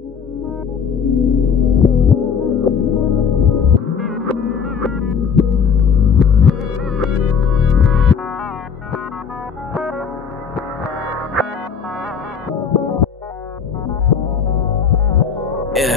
Yeah,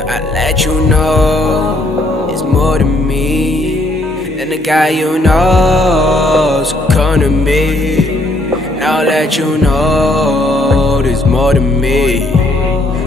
I let you know it's more to me than the guy you know's come to me. I'll let you know there's more to me,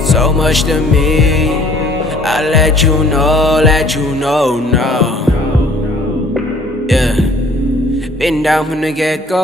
so much to me. I let you know, let you know now. Yeah, been down from the get go.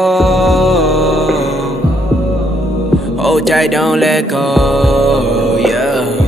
Hold tight, don't let go. Yeah.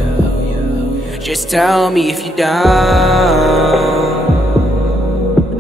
Just tell me if you're down.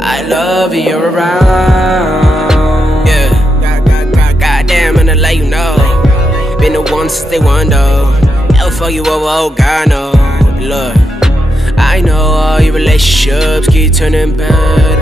I love you, you're around. Yeah, God, God, God, goddamn, and I let you know. Been the one since they wonder. I'll fuck you over, oh God, no. Look, I know all your relationships keep turning bad.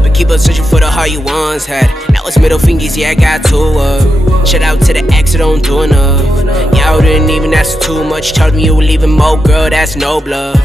But keep on searching for the heart you once had. Now it's middle fingers, yeah, I got two of. Shout out to the ex that don't do enough. Y'all didn't even ask too much. Told me you were leaving more, girl, that's no bluff.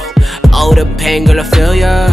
Oh, the pain, girl, I feel ya.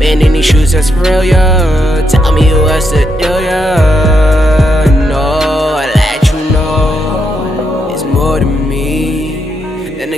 Been in these shoes, that's real, yeah. Tell me what's the deal, yeah.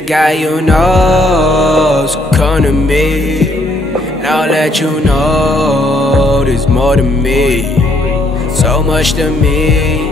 Guy you know's come to me. And I'll let you know there's more to me. So much to me.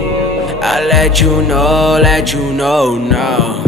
I let you know, let you know now.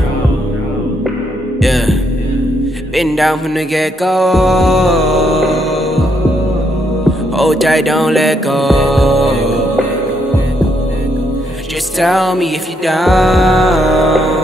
Yeah, been down from the get go. Hold tight, don't let go. Just tell me if you're down.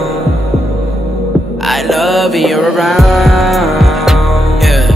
I love you, you're around. Yeah,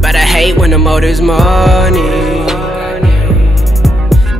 but I hate when the motor's money.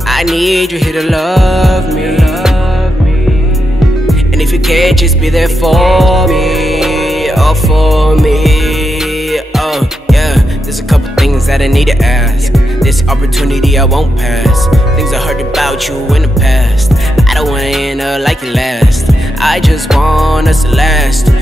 I need you here to love me. And if you can't, just be there for me. Oh, for me. Oh, yeah. There's a couple things that I need to ask. This opportunity I won't pass. Things I heard about you in the past. I don't wanna end up like you last. I just want us to last.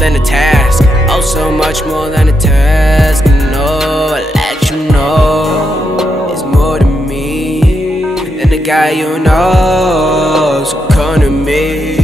Than a task. Oh, so much more than a task. No, I let you know. It's more to me than the guy you know. So come to me.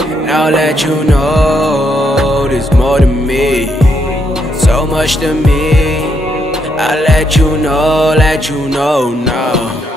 And I'll let you know there's more to me. So much to me. I'll let you know, let you know now.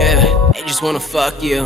Yeah, they just wanna fuck you.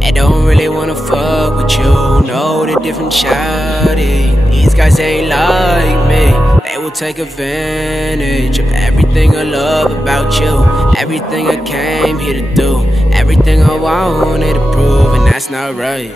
They don't really wanna fuck with you. Know the different shouty. These guys ain't like me. They will take advantage of everything I love about you. Everything I came here to do. Everything I wanted to prove. And that's not right.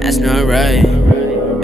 That's not right.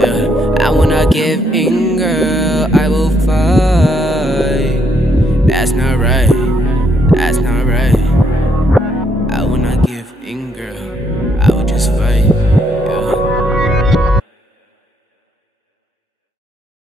Yeah. I wanna give in, girl. I will.